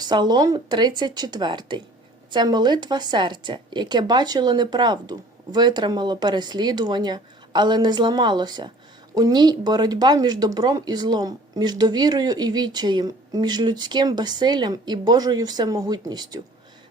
Псалом 34. Це молитва серця, яке бачило неправду, витримало переслідування, але не зламалося. У ній боротьба між добром і злом, між довірою і відчаєм, між людським безсиллям і Божою всемогутністю.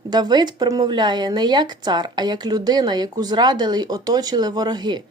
Давид промовляє не як цар, а як людина, яку зрадили й оточили вороги.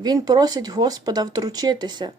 Він просить Господа втручитися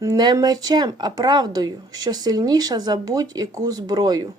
не мечем, а правдою, що сильніша за будь-яку зброю.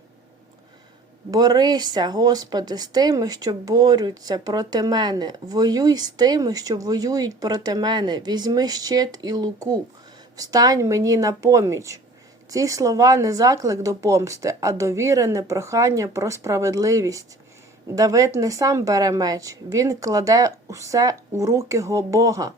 Борися, Господи, з тими, що борються проти мене, воюй з тими, що воюють проти мене, візьми щит і луку, встань мені на поміч. Ці слова не заклик до помсти, а довірене прохання про справедливість. Давид не сам бере меч, він кладе усе у руки Бога.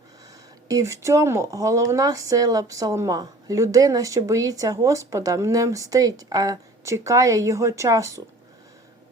І в цьому головна сила псалма. Людина, що боїться Господа, не мстить, а чекає його часу.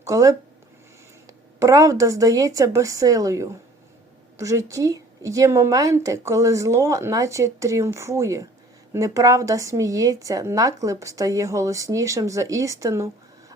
Коли правда здається безсилою, в житті є моменти, коли зло наче тріумфує, неправда сміється, наклеп стає голоснішим за істину,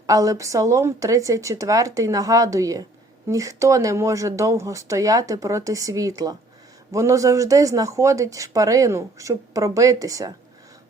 але Псалом 34 нагадує ніхто не може довго стояти проти світла. Воно завжди знаходить шпарину, щоб пробитися.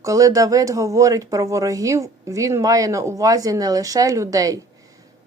Коли Давид говорить про ворогів, він має на увазі не лише людей,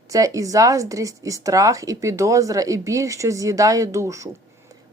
це і заздрість, і страх, і підозра, і біль, що з'їдає душу.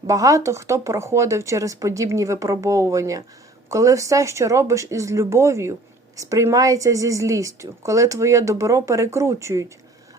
Багато хто проходив через подібні випробовування, коли все, що робиш із любов'ю, сприймається зі злістю, коли твоє добро перекручують.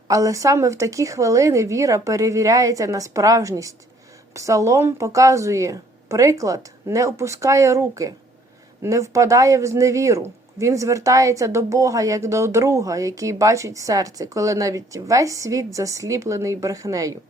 Але саме в такі хвилини віра перевіряється на справжність. Псалом показує приклад, не опускає руки, не впадає в зневіру. Він звертається до Бога як до друга, який бачить серце, коли навіть весь світ засліплений брехнею.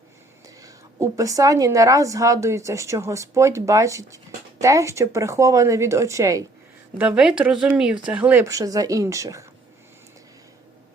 У Писанні не раз згадується, що Господь бачить те, що приховане від очей. Давид розумів це глибше за інших.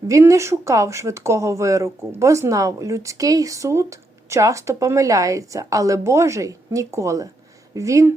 Він не шукав швидкого вироку, бо знав, людський суд часто помиляється, але Божий ніколи. Він,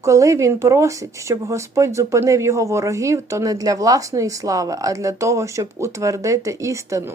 коли він просить, щоб Господь зупинив його ворогів, то не для власної слави, а для того, щоб утвердити істину.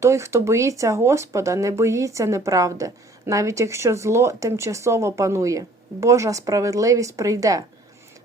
Той, хто боїться Господа, не боїться неправди, навіть якщо зло тимчасово панує. Божа справедливість прийде.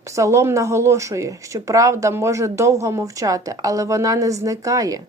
Псалом наголошує, що правда може довго мовчати, але вона не зникає.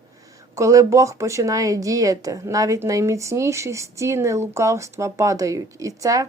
Коли Бог починає діяти, навіть найміцніші стіни лукавства падають, і це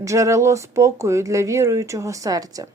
джерело спокою для віруючого серця.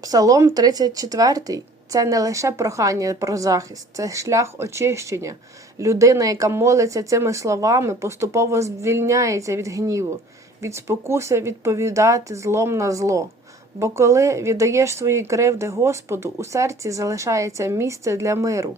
Псалом 34 це не лише прохання про захист, це шлях очищення. Людина, яка молиться цими словами, поступово звільняється від гніву, від спокуси відповідати злом на зло. Бо коли віддаєш свої кривди Господу, у серці залишається місце для миру.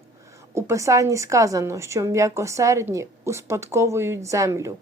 У Писанні сказано, що м'якосердні успадковують землю.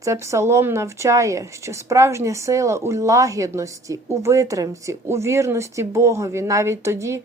Це псалом навчає, що справжня сила у лагідності, у витримці, у вірності Богові, навіть тоді,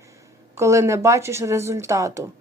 коли не бачиш результату.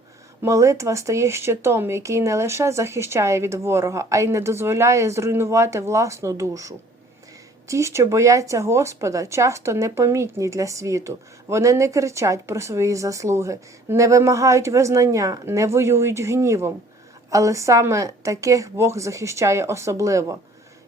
Молитва стає щитом, який не лише захищає від ворога, а й не дозволяє зруйнувати власну душу. Ті, що бояться Господа, часто непомітні для світу. Вони не кричать про свої заслуги, не вимагають визнання, не воюють гнівом. Але саме таких Бог захищає особливо.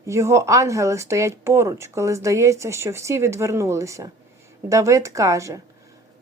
Його ангели стоять поруч, коли здається, що всі відвернулися. Давид каже: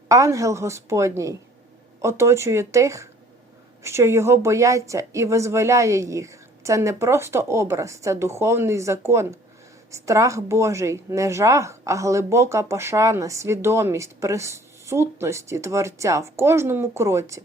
Ангел Господній оточує тих, що його бояться, і визволяє їх. Це не просто образ, це духовний закон. Страх Божий не жах, а глибока пошана, свідомість присутності Творця в кожному кроці.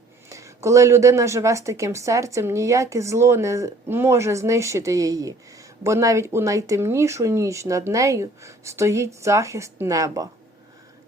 Коли людина живе з таким серцем, ніяке зло не може знищити її, бо навіть у найтемнішу ніч над нею стоїть захист неба.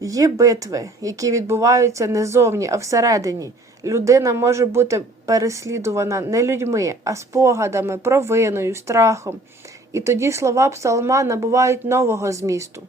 Є битви, які відбуваються не зовні, а всередині. Людина може бути переслідувана не людьми, а спогадами, провиною, страхом. І тоді слова псалма набувають нового змісту.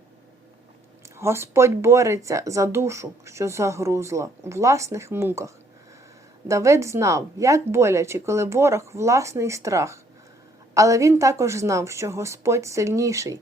Господь бореться за душу, що загрузла у власних муках. Давид знав, як боляче, коли ворог власний страх, але він також знав, що Господь сильніший.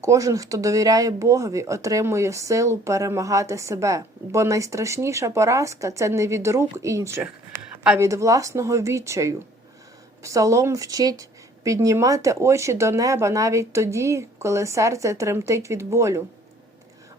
Кожен, хто довіряє Богові, отримує силу перемагати себе, бо найстрашніша поразка це не від рук інших, а від власного відчаю. Псалом вчить піднімати очі до неба навіть тоді, коли серце тремтить від болю.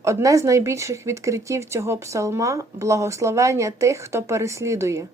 Одне з найбільших відкриттів цього псалма благословення тих, хто переслідує.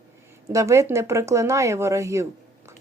Давид не проклинає ворогів,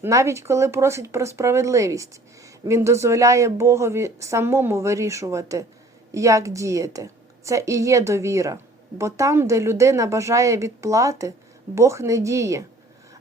навіть коли просить про справедливість. Він дозволяє Богові самому вирішувати, як діяти. Це і є довіра, бо там, де людина бажає відплати, Бог не діє.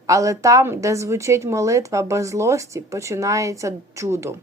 Але там, де звучить молитва без злості, починається чудо.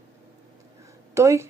Той,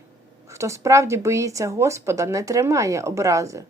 хто справді боїться Господа, не тримає образи.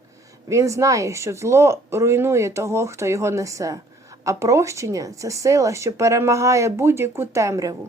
Він знає, що зло руйнує того, хто його несе, а прощення це сила, що перемагає будь-яку темряву.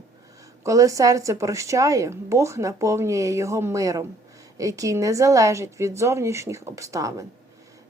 Коли серце прощає, Бог наповнює його миром, який не залежить від зовнішніх обставин.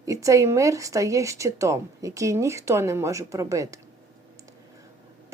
І цей мир стає щитом, який ніхто не може пробити.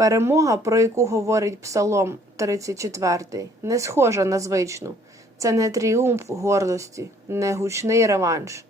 Перемога, про яку говорить Псалом 34, не схожа на звичну. Це не тріумф гордості, не гучний реванш.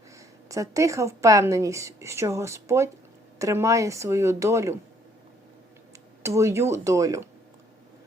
Це тиха впевненість, що Господь тримає свою долю, твою долю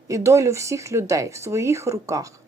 і долю всіх людей в своїх руках.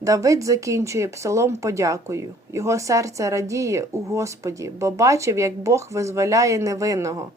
Давид закінчує псалом подякою. Його серце радіє у Господі, бо бачив, як Бог визволяє невинного.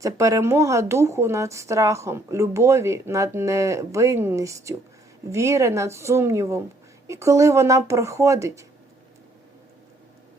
Це перемога духу над страхом, любові над невинністю, віри над сумнівом. І коли вона проходить,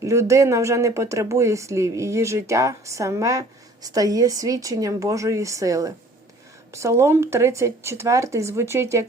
людина вже не потребує слів, її життя саме стає свідченням Божої сили. Псалом 34 звучить як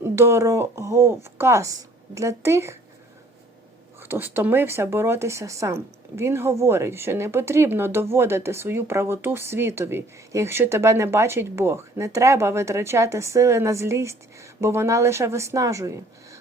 дороговказ для тих, хто стомився боротися сам. Він говорить, що не потрібно доводити свою правоту світові, якщо тебе не бачить Бог. Не треба витрачати сили на злість, бо вона лише виснажує.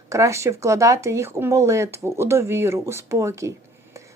Краще вкладати їх у молитву, у довіру, у спокій.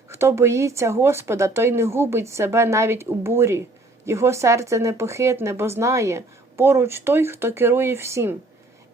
Хто боїться Господа, той не губить себе навіть у бурі. Його серце непохитне, бо знає поруч той, хто керує всім.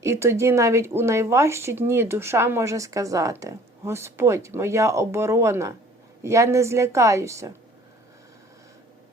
І тоді навіть у найважчі дні душа може сказати Господь, моя оборона, я не злякаюся.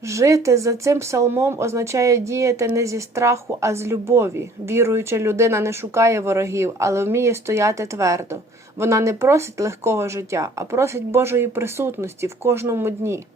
Жити за цим псалмом означає діяти не зі страху, а з любові. Віруюча людина не шукає ворогів, але вміє стояти твердо. Вона не просить легкого життя, а просить Божої присутності в кожному дні.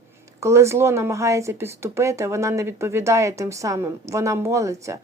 Коли зло намагається підступити, вона не відповідає тим самим, вона молиться,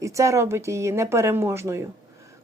і це робить її непереможною.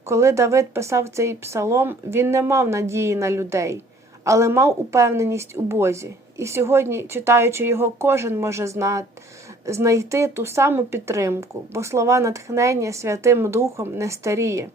Коли Давид писав цей псалом, він не мав надії на людей, але мав упевненість у Бозі. І сьогодні, читаючи його, кожен може знати, знайти ту саму підтримку, бо слова натхнення Святим Духом не старіє.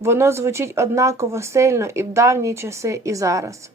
Воно звучить однаково сильно і в давні часи, і зараз.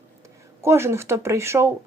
Кожен, хто прийшов,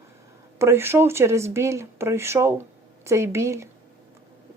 пройшов через біль, пройшов цей біль,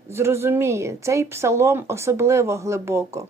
зрозуміє, цей псалом особливо глибоко.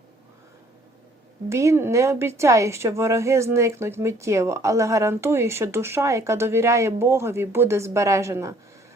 Він не обіцяє, що вороги зникнуть миттєво, але гарантує, що душа, яка довіряє Богові, буде збережена.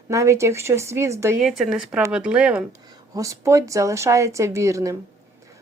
Навіть якщо світ здається несправедливим, Господь залишається вірним.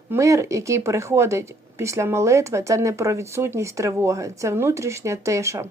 Мир, який приходить після молитви, це не про відсутність тривоги, це внутрішня тиша,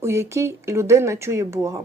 у якій людина чує Бога.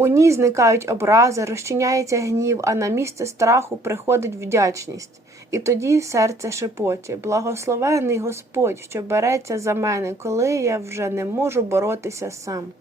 У ній зникають образи, розчиняється гнів, а на місце страху приходить вдячність. І тоді серце шепоче, благословений Господь, що береться за мене, коли я вже не можу боротися сам.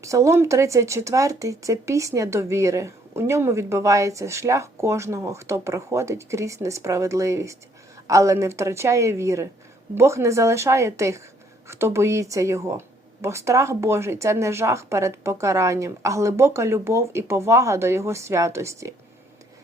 Псалом 34 це пісня довіри. У ньому відбувається шлях кожного, хто проходить крізь несправедливість, але не втрачає віри. Бог не залишає тих, хто боїться Його. Бо страх Божий це не жах перед покаранням, а глибока любов і повага до Його святості.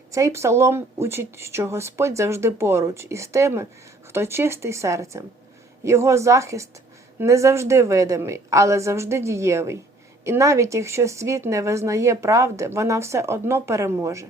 Цей псалом учить, що Господь завжди поруч із тими, хто чистий серцем. Його захист не завжди видимий, але завжди дієвий. І навіть якщо світ не визнає правди, вона все одно переможе,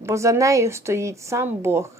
бо за нею стоїть сам Бог.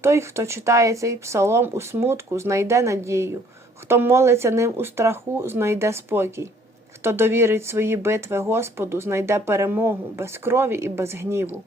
Той, хто читає цей псалом у смутку, знайде надію, хто молиться ним у страху, знайде спокій, хто довірить свої битви Господу, знайде перемогу без крові і без гніву.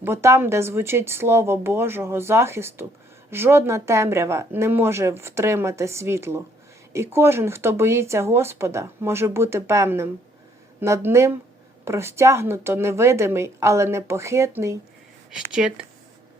Бо там, де звучить Слово Божого захисту, Жодна темрява не може втримати світло, і кожен, хто боїться Господа, може бути певним. Над ним простягнуто невидимий, але непохитний щит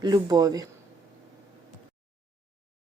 любові.